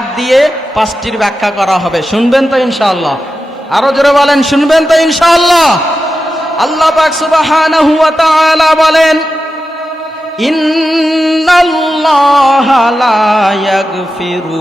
আয়াত দিয়ে পাঁচটির ব্যাখ্যা করা হবে। শুনবেন তো ইনশাআল্লাহ? আরও জোরে বলেন, শুনবেন তো ইনশাআল্লাহ? আল্লাহ পাক সুবহানাহু ওয়া তাআলা বলেন, ইন্নাল্লাহা লা ইয়াগফিরু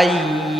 আই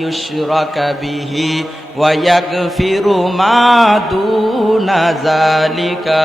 ইউশরাকা বিহি ওয়া ইয়াগফিরু মা দুনা যালিকা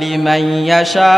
লিমান ইয়াশা।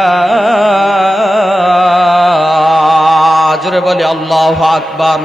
জোরে বলি, আল্লাহু আকবার।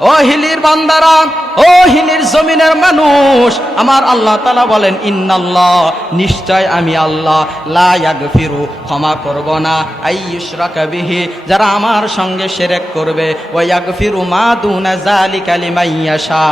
ও হিলির বান্দারা, ও হিলির জমিনের মানুষ, আমার আল্লাহ তালা বলেন, ইন্নাল্লাহ, নিশ্চয় আমি আল্লাহ। লা ইয়াগফিরু, ক্ষমা করব না। আইয়ুশরাকা বিহি, যারা আমার সঙ্গে শিরক করবে। ওয়া ইয়াগফিরু মা দুনা যালিকা লিমান ইয়াশা,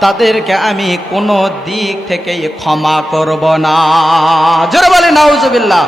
তাদেরকে আমি কোনো দিক থেকেই ক্ষমা করব না। জোরে বলে নাউজুবিল্লাহ।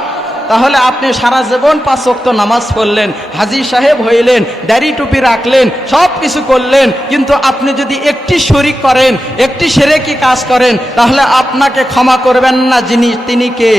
তাহলে আপনি সারা জীবন পাঁচ ওয়াক্ত নামাজ পড়লেন, হাজি সাহেব হইলেন, দাড়ি টুপি রাখলেন, সব কিছু করলেন, কিন্তু আপনি যদি একটি শরিক করেন, একটি সেরেকি কাজ করেন, তাহলে আপনাকে ক্ষমা করবেন না যিনি, তিনি কে?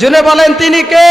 জেনে বলেন, তিনি কে?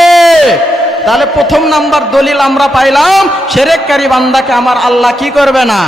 তাহলে প্রথম নাম্বার দলিল আমরা পাইলাম, সেরেককারী বান্দাকে আমার আল্লাহ কি করবে না?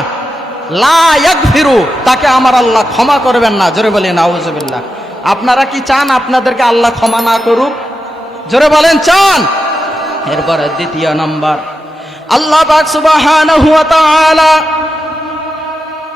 ফিরু তাকে আমার আল্লাহ ক্ষমা করবেন না। জোরে বলি নাউজুবিল্লাহ আপনারা কি চান আপনাদেরকে আল্লাহ ক্ষমা না করুক? জোরে বলেন, চান। এরপরে দ্বিতীয় নাম্বার। আল্লাহ ওয়া তাআলা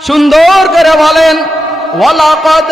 সুন্দর করে বলেন, ওয়ালাকাদ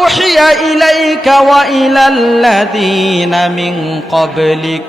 উহিয়া ইলাইকা ওয়া ইলাল্লাযীনা মিন ক্বাবলিক,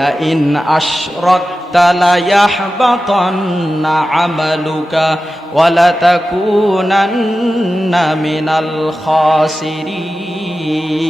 লাইন আশরাকতা আমালুকা ওয়া লাতাকুনান্না মিনাল খাসিরিন।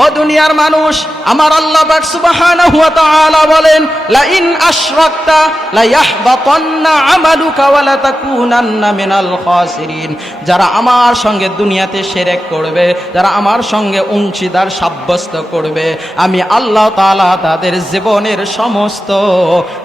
ও দুনিয়ার মানুষ, আমার আল্লাহ পাক সুবহানাহু ওয়া তাআলা বলেন, লাইন আশরাকতা লায়াহবাতান্না আমালুকা ওয়া লাতাকুনান্না মিনাল খাসিরিন। যারা আমার সঙ্গে দুনিয়াতে শিরক করবে, যারা আমার সঙ্গে অংশীদার সাব্যস্ত করবে, আমি আল্লাহ তাআলা তাদের জীবনের সমস্ত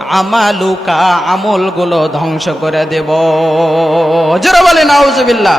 আমালুকা আমলগুলো ধ্বংস করে দেব। জোরে বলে নাউজুবিল্লাহ।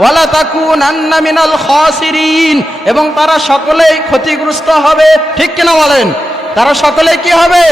ওয়ালা তাকুন আন্না মিনাল খাসিরিন। এবং তারা সকলেই ক্ষতিগ্রস্ত হবে। ঠিক কিনা বলেন? তারা সকলে কি হবে?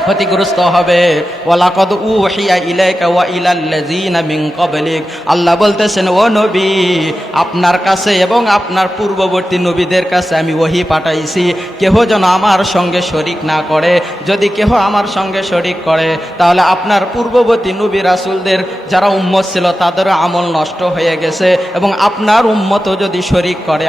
ক্ষতিগ্রস্ত হবে। ওয়ালাকদ উহিয়া ইলাইকা ওয়া ইলাল্লাযিনা মিন ক্বাবলিক। আল্লাহ বলতেছেন, ও নবী, আপনার কাছে এবং আপনার পূর্ববর্তী নবীদের কাছে আমি ওহি পাঠাইছি। কেহ যেন আমার সঙ্গে শরিক না করে। যদি কেহ আমার সঙ্গে শরিক করে, তাহলে আপনার পূর্ববর্তী নবী রাসূলদের যারা উম্মত ছিল, তাদের আমল নষ্ট হয়ে গেছে। এবং আপনার উম্মত যদি শরিক করে,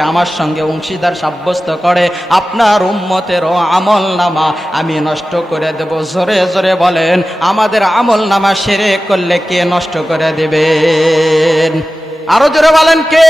আমার সঙ্গে অংশীদার সাব্যস্ত করে, আপনার উম্মতেরও আমল নামা আমি নষ্ট করে দেব। জোরে জোরে বলেন, আমাদের আমল নামা সেরে করলে কে নষ্ট করে দেবেন? আরও জোরে বলেন কে?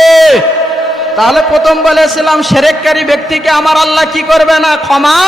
তাহলে প্রথম বলেছিলাম, সেরেককারী ব্যক্তিকে আমার আল্লাহ কি করবে না? ক্ষমা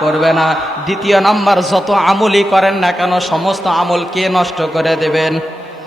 করবে না। দ্বিতীয় নাম্বার, যত আমলই করেন না কেন, সমস্ত আমল কে নষ্ট করে দেবেন?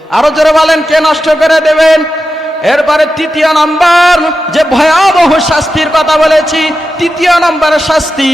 আরও জোরে বলেন, কে নষ্ট করে দেবেন? এরপরে তৃতীয় নাম্বার, যে ভয়াবহ শাস্তির কথা বলেছি, তৃতীয় নাম্বার শাস্তি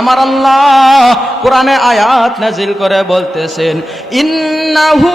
আমার আল্লাহ কোরআনে আয়াত নাজিল করে বলতেছেন, ইন্নাহু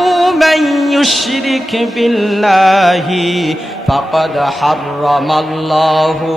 ইউশরিক বিল্লাহি ফাকাদ হাররামাল্লাহু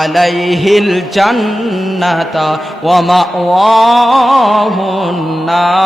আলাইহিল জান্নাতা ওয়া মাওয়াহুন নার।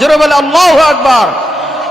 জোরে বলে আল্লাহু আকবার।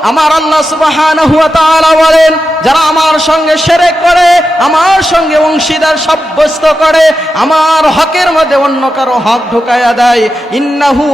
আমার আল্লাহ সুবহানাহু হুয়া তাআলা বলেন, যারা আমার সঙ্গে শিরক করে, আমার সঙ্গে অংশীদার সাব্যস্ত করে, আমার হকের মধ্যে অন্য কারও হক ঢুকায়া দেয়, ইন্নাহু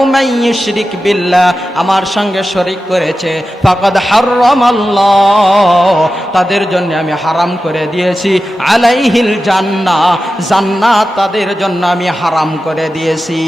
ইউশরিক বিল্লাহ, আমার সঙ্গে শরিক করেছে, ফাকাদ হাররামাল্লাহ তাদের জন্য আমি হারাম করে দিয়েছি, আলাইহিল জান্নাহ, জান্নাত তাদের জন্য আমি হারাম করে দিয়েছি।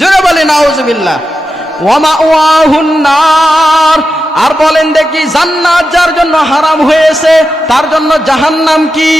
জোরে বলি নাউজুবিল্লাহ ওয়ামা ওয়াহুন নার। বলেন দেখি, জান্নাত যার জন্য হারাম হয়েছে, তার জন্য জাহান্নাম কি?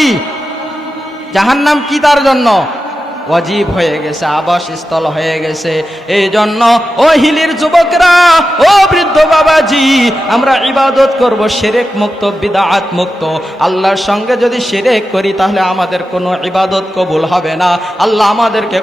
জাহান্নাম কি তার জন্য? অজীব হয়ে গেছে, আবাসস্থল হয়ে গেছে। এই জন্য ও হিলির যুবকরা, ও বৃদ্ধ বাবাজি, আমরা ইবাদত করব, শিরেক মুক্ত, বিদাত মুক্ত। আল্লাহর সঙ্গে যদি শিরেক করি, তাহলে আমাদের কোনো ইবাদত কবুল হবে না। আল্লাহ আমাদেরকে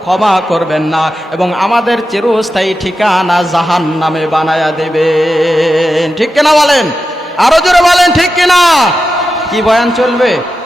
ক্ষমা করবেন না এবং আমাদের চিরস্থায়ী ঠিকানা জাহান নামে বানায়া দেবেন। ঠিক কিনা বলেন? আরও জোরে বলেন, ঠিক কিনা? কি বয়ান চলবে?